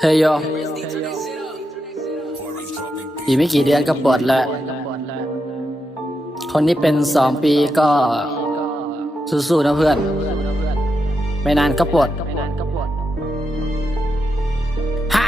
เฮ้ยโยอีกไม่กี่เดือนก็ปลดแล้ว คนนี้เป็นสองปีก็สู้ๆนะเพื่อน ไม่นานก็ปลดฮะ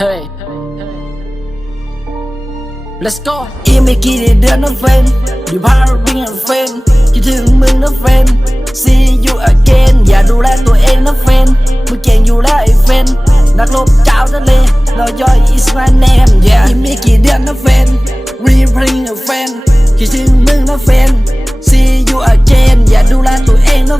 เฮ้ย let's go อีกไม่กี่เดือนนะเฟนอยู่พาราบิงเฟนคิดถึงมึงนะเฟน see you again อย่าดูแลตัวเองนะเฟนมึงเก่งอยู่แล้วไอ้เฟนนักรบเจ้า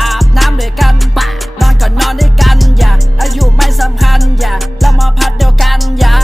อาบน้ำด้วยกันปะนอนก่อนนอนด้วยกันอย่าอายุไม่สำคัญอย่าเรามาพัดเดียวกันอย่า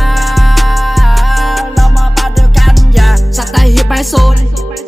เรามาพัดเดียวกันอย่าสไตล์ฮิปไบโซน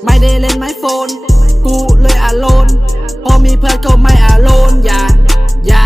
ไม่ได้เล่นไม้โฟน กูเลยอาโลนพอมีเพื่อนก็ไม่อาโลนอย่าอย่า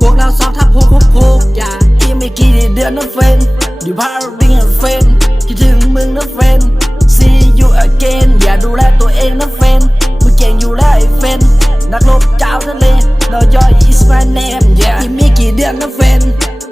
พวกเราสอบทับพวกพวกพวกอย่าอีกไม่กี่เดือนนะเฟนอยู่พาราบิงเฟนคิดถึงมึงนะเฟน see you again เองนะเฟนมึงเก่งอยู่แล้วไอ้เฟนนักรบเจ้าทะเลเราย่อย is my name yeah อีกไม่กี่เดือนนะเฟน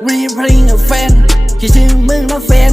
replaying a fan คิดถึงมึงนะเฟน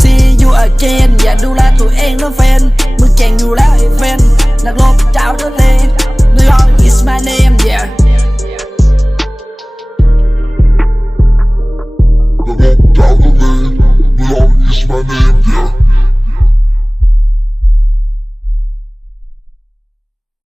see you again อย่าดูแลตัวเองนะเฟนมึงเก่งอยู่แล้วไอ้เฟนนักรบเจ้าทะเล